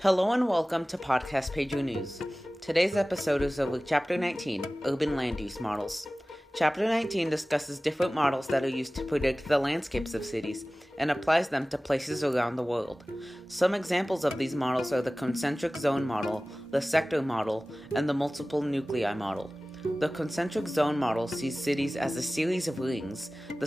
Hello and welcome to Podcast Pedro News. Today's episode is over Chapter 19 Urban Land Use Models. Chapter 19 discusses different models that are used to predict the landscapes of cities and applies them to places around the world. Some examples of these models are the concentric zone model, the sector model, and the multiple nuclei model. The concentric zone model sees cities as a series of rings, the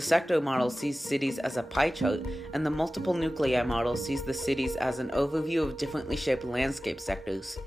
sector model sees cities as a pie chart, and the multiple nuclei model sees the cities as an overview of differently shaped landscape sectors.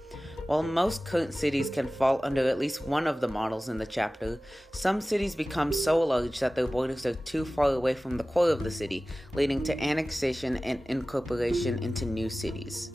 While most current cities can fall under at least one of the models in the chapter, some cities become so large that their borders are too far away from the core of the city, leading to annexation and incorporation into new cities.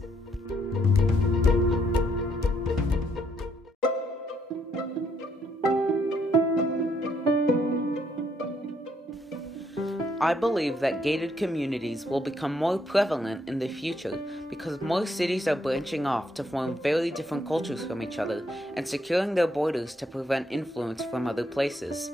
I believe that gated communities will become more prevalent in the future because more cities are branching off to form very different cultures from each other and securing their borders to prevent influence from other places.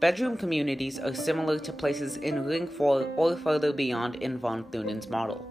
Bedroom communities are similar to places in Ring 4 or further beyond in von Thunen's model.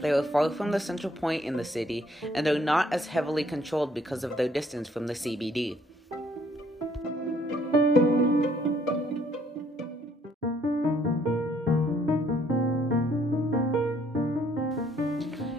They are far from the central point in the city and are not as heavily controlled because of their distance from the CBD.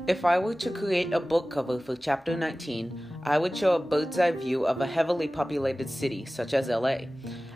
If I were to create a book cover for chapter 19, I would show a bird's eye view of a heavily populated city, such as LA.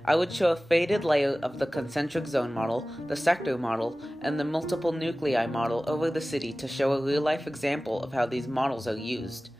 I would show a faded layer of the concentric zone model, the sector model, and the multiple nuclei model over the city to show a real life example of how these models are used.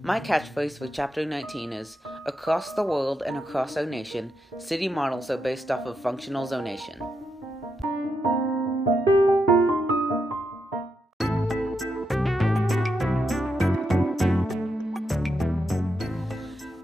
My catchphrase for chapter 19 is Across the world and across our nation, city models are based off of functional zonation.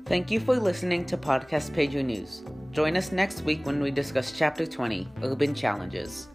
Thank you for listening to Podcast Pedro News. Join us next week when we discuss Chapter 20 Urban Challenges.